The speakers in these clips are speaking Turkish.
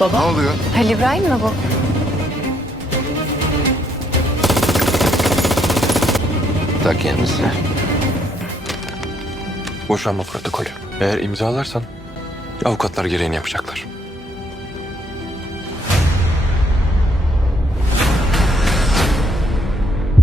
Baba. Ne oluyor? Halil İbrahim mi bu? Ta kendisi. Boşanma protokolü. Eğer imzalarsan avukatlar gereğini yapacaklar.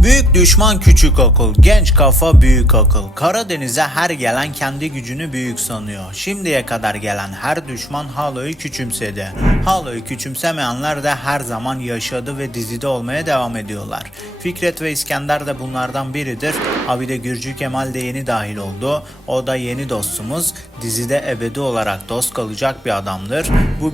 Büyük düşman küçük akıl, genç kafa büyük akıl. Karadeniz'e her gelen kendi gücünü büyük sanıyor. Şimdiye kadar gelen her düşman Halo'yu küçümsedi. Halo'yu küçümsemeyenler de her zaman yaşadı ve dizide olmaya devam ediyorlar. Fikret ve İskender de bunlardan biridir. Abi de Gürcü Kemal de yeni dahil oldu. O da yeni dostumuz. Dizide ebedi olarak dost kalacak bir adamdır. Bu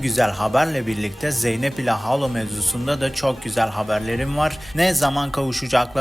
güzel haberle birlikte Zeynep ile Halo mevzusunda da çok güzel haberlerim var. Ne zaman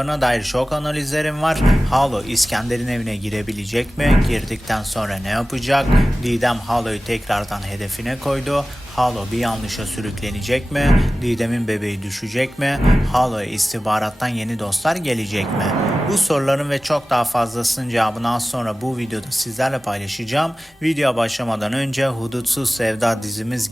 kavuşacaklarına dair şok analizlerim var. Halo İskender'in evine girebilecek mi? Girdikten sonra ne yapacak? Didem Halo'yu tekrardan hedefine koydu. Halo bir yanlışa sürüklenecek mi? Didem'in bebeği düşecek mi? Halo'ya istihbarattan yeni dostlar gelecek mi? Bu soruların ve çok daha fazlasının cevabını az sonra bu videoda sizlerle paylaşacağım. Videoya başlamadan önce Hudutsuz Sevda dizimiz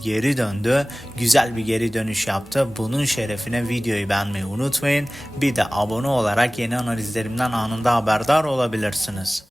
geri döndü. Güzel bir geri dönüş yaptı. Bunun şerefine videoyu beğenmeyi unutmayın. Bir de abone olarak yeni analizlerimden anında haberdar olabilirsiniz.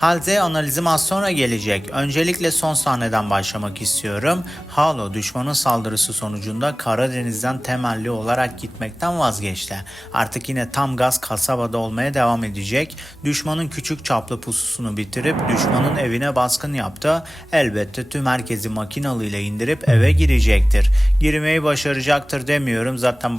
Halze analizim az sonra gelecek. Öncelikle son sahneden başlamak istiyorum. Halo düşmanın saldırısı sonucunda Karadeniz'den temelli olarak gitmekten vazgeçti. Artık yine tam gaz kasabada olmaya devam edecek. Düşmanın küçük çaplı pususunu bitirip düşmanın evine baskın yaptı. Elbette tüm herkesi makinalıyla indirip eve girecektir. Girmeyi başaracaktır demiyorum. Zaten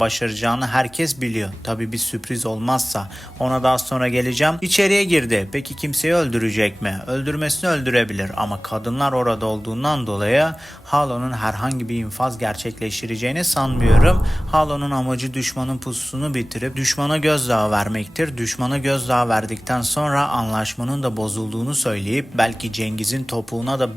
başaracağını herkes biliyor. Tabi bir sürpriz olmazsa ona daha sonra geleceğim. İçeriye girdi. Peki kimseyi öldürecek mi? Öldürmesini öldürebilir ama kadınlar orada olduğundan dolayı Halo'nun herhangi bir infaz gerçekleştireceğini sanmıyorum. Halo'nun amacı düşmanın pususunu bitirip düşmana gözdağı vermektir. Düşmana gözdağı verdikten sonra anlaşmanın da bozulduğunu söyleyip belki Cengiz'in topuğuna da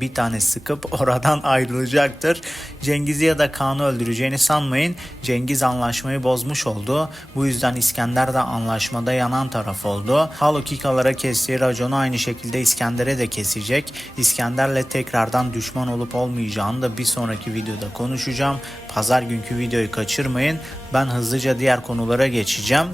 bir tane sıkıp oradan ayrılacaktır. Cengiz'i ya da Kaan'ı öldüreceğini sanmayın. Cengiz anlaşmayı bozmuş oldu. Bu yüzden İskender de anlaşmada yanan taraf oldu. Halo Kikalara kestiği raconu aynı şekilde İskender'e de kesecek. İskender'le tekrardan düşman olup olmayacağını da bir sonraki videoda konuşacağım. Pazar günkü videoyu kaçırmayın. Ben hızlıca diğer konulara geçeceğim.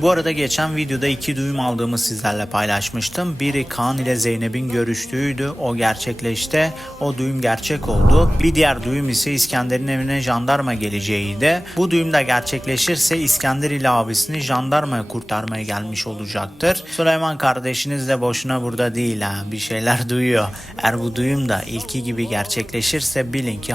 Bu arada geçen videoda iki duyum aldığımı sizlerle paylaşmıştım. Biri Kaan ile Zeynep'in görüştüğüydü. O gerçekleşti. O duyum gerçek oldu. Bir diğer duyum ise İskender'in evine jandarma geleceğiydi. Bu duyum da gerçekleşirse İskender ile abisini jandarmaya kurtarmaya gelmiş olacaktır. Süleyman kardeşiniz de boşuna burada değil ha. Bir şeyler duyuyor. Eğer bu duyum da ilki gibi gerçekleşirse bilin ki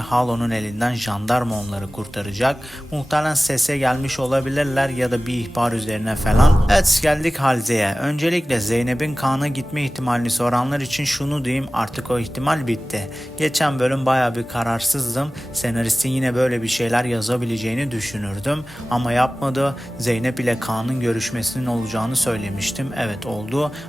Halo'nun elinden jandarma onları kurtaracak. Muhtemelen sese gelmiş olabilirler ya da bir ihbar üzerine falan. Evet geldik Halze'ye. Öncelikle Zeynep'in Kaan'a gitme ihtimalini soranlar için şunu diyeyim artık o ihtimal bitti. Geçen bölüm baya bir kararsızdım. Senaristin yine böyle bir şeyler yazabileceğini düşünürdüm. Ama yapmadı. Zeynep ile Kaan'ın görüşmesinin olacağını söylemiştim. Evet oldu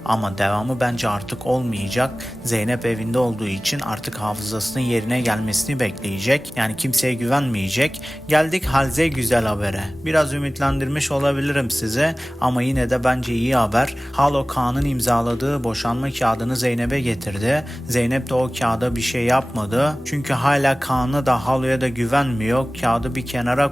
ama devamı bence artık olmayacak. Zeynep evinde olduğu için artık hafızasının yerine gelmesini bekleyecek. Yani kimseye güvenmeyecek. Geldik Halze güzel habere. Biraz ümitlendirmiş olabilirim size ama yine de bence iyi haber. Halo Kaan'ın imzaladığı boşanma kağıdını Zeynep'e getirdi. Zeynep de o kağıda bir şey yapmadı. Çünkü hala Kaan'a da Halo'ya da güvenmiyor. Kağıdı bir kenara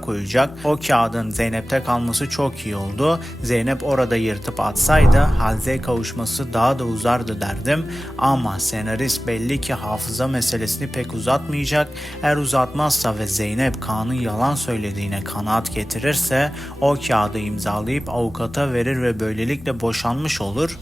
koyacak. O kağıdın Zeynep'te kalması çok iyi oldu. Zeynep orada yırtıp atsaydı Halze'ye kavuşması daha da uzardı derdim. Ama senarist belli ki hafıza meselesini pek uzatmayacak. Eğer uzatmazsa ve Zeynep Kaan'ın yalan söylediğine kanaat getirirse o kağıdı imzalayıp avukata verir ve böylelikle boşanmış olur.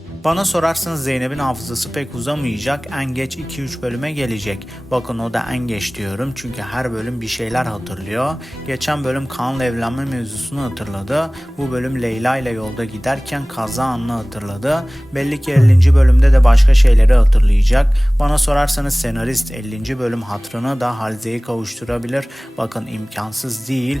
Bana sorarsanız Zeynep'in hafızası pek uzamayacak. En geç 2-3 bölüme gelecek. Bakın o da en geç diyorum çünkü her bölüm bir şeyler hatırlıyor. Geçen bölüm Kaan'la evlenme mevzusunu hatırladı. Bu bölüm Leyla ile yolda giderken kaza anını hatırladı. Belli ki 50. bölümde de başka şeyleri hatırlayacak. Bana sorarsanız senarist 50. bölüm hatırına da Halze'yi kavuşturabilir. Bakın imkansız değil.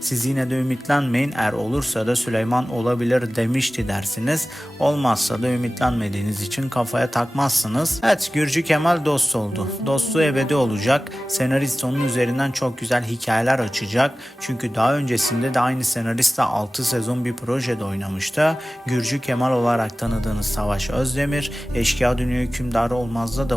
Siz yine de ümitlenmeyin. Eğer olursa da Süleyman olabilir demişti dersiniz. Olmazsa da ümitlenmeyin beğenmediğiniz için kafaya takmazsınız. Evet Gürcü Kemal dost oldu. Dostluğu ebedi olacak. Senarist onun üzerinden çok güzel hikayeler açacak. Çünkü daha öncesinde de aynı senaristle 6 sezon bir projede oynamıştı. Gürcü Kemal olarak tanıdığınız Savaş Özdemir, Eşkıya Dünya Hükümdarı Olmaz'da da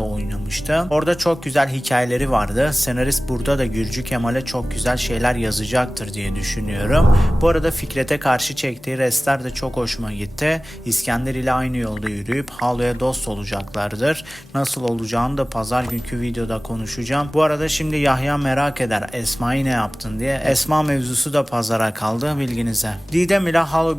oynamıştı. Orada çok güzel hikayeleri vardı. Senarist burada da Gürcü Kemal'e çok güzel şeyler yazacaktır diye düşünüyorum. Bu arada Fikret'e karşı çektiği restler de çok hoşuma gitti. İskender ile aynı yolda yürüyüp Halo'ya dost olacaklardır. Nasıl olacağını da pazar günkü videoda konuşacağım. Bu arada şimdi Yahya merak eder Esma'yı ne yaptın diye. Esma mevzusu da pazara kaldı bilginize. Didem ile Halo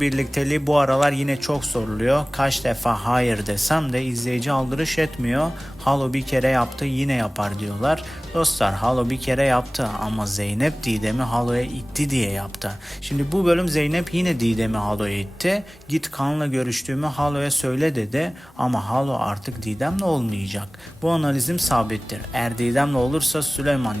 birlikteliği bu aralar yine çok soruluyor. Kaç defa hayır desem de izleyici aldırış etmiyor. Halo bir kere yaptı yine yapar diyorlar. Dostlar Halo bir kere yaptı ama Zeynep Didem'i Halo'ya itti diye yaptı. Şimdi bu bölüm Zeynep yine Didem'i Halo'ya itti. Git Kaan'la görüştüğümü Halo'ya söyle dedi ama Halo artık Didem'le olmayacak. Bu analizim sabittir. Eğer Didem'le olursa Süleyman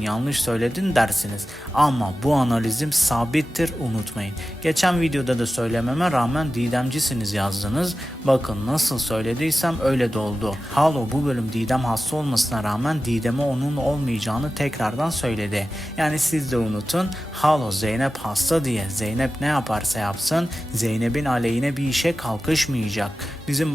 yanlış söyledin dersiniz. Ama bu analizim sabittir unutmayın. Geçen videoda da söylememe rağmen Didemcisiniz yazdınız. Bakın nasıl söylediysem öyle de oldu. Halo bu bölüm Didem hasta olmasına rağmen Didem'e onun olmayacağını tekrardan söyledi. Yani siz de unutun. Halo Zeynep hasta diye Zeynep ne yaparsa yapsın Zeynep'in aleyhine bir işe kalkışmayacak. Bizim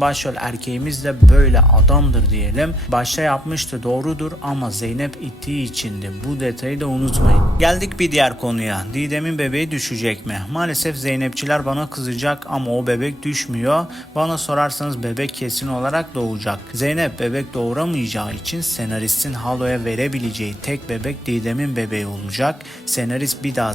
başrol erkeğimiz de böyle adamdır diyelim. Başta yapmıştı doğrudur ama Zeynep ittiği içindi. Bu detayı da unutmayın. Geldik bir diğer konuya. Didem'in bebeği düşecek mi? Maalesef Zeynepçiler bana kızacak ama o bebek düşmüyor. Bana sorarsanız bebek kesin olarak doğacak. Zeynep bebek doğuramayacağı için senaristin Halo'ya verebileceği tek bebek Didem'in bebeği olacak. Senarist bir daha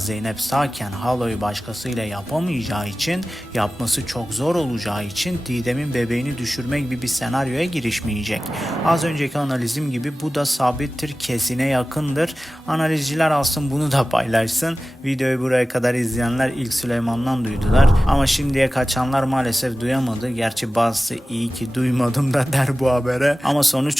Zeynep sağken Halo'yu başkasıyla yapamayacağı için yapması çok zor olacağı için Didem'in bebeğini düşürme gibi bir senaryoya girişmeyecek. Az önceki analizim gibi bu da sabittir, kesine yakındır. Analizciler alsın bunu da paylaşsın. Videoyu buraya kadar izleyenler ilk Süleyman'dan duydular. Ama şimdiye kaçanlar maalesef duyamadı. Gerçi bazısı iyi ki duymadım da der bu habere. Ama sonuç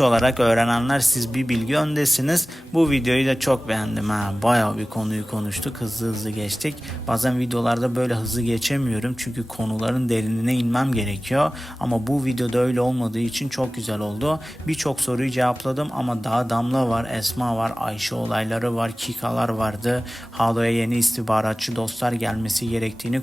olarak öğrenenler siz bir bilgi öndesiniz. Bu videoyu da çok beğendim ha. Bayağı bir konuyu konuştuk. Hızlı hızlı geçtik. Bazen videolarda böyle hızlı geçemiyorum. Çünkü konuların derinine inmem gerekiyor. Ama bu videoda öyle olmadığı için çok güzel oldu. Birçok soruyu cevapladım ama daha Damla var, Esma var, Ayşe olayları var, Kikalar vardı. Halo'ya yeni istihbaratçı dostlar gelmesi gerektiğini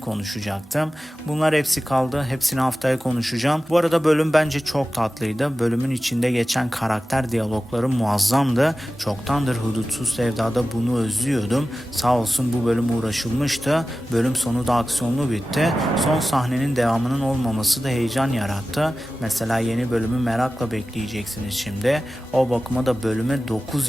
konuşacaktım. Bunlar hepsi kaldı. Hepsini haftaya konuşacağım. Bu arada bölüm bence çok tatlıydı. Bölümün içinde geçen karakter diyalogları muazzamdı. Çoktandır Hudutsuz Sevda'da bunu özlüyordum. Sağ olsun bu bölüm uğraşılmıştı. Bölüm sonu da aksiyonlu bitti. Son sahnenin devamının olmaması da heyecan yarattı. Mesela yeni bölümü merakla bekleyeceksiniz şimdi. O bakıma da bölüme 9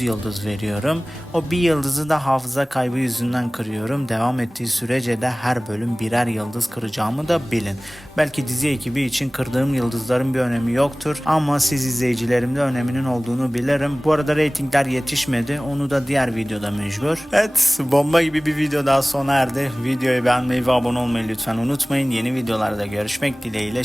yıldız veriyorum. O bir yıldızı da hafıza kaybı yüzünden kırıyorum. Devam ettiği sürece de her bölüm birer yıldız kıracağımı da bilin. Belki dizi ekibi için kırdığım yıldızların bir önemi yoktur ama siz izleyicilerimde öneminin olduğunu bilirim. Bu arada reytingler yetişmedi. Onu da diğer videoda mecbur. Evet bomba gibi bir video daha sona erdi. Videoyu beğenmeyi ve abone olmayı lütfen unutmayın. Yeni videolarda görüşmek dileğiyle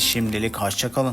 şimdilik hoşçakalın.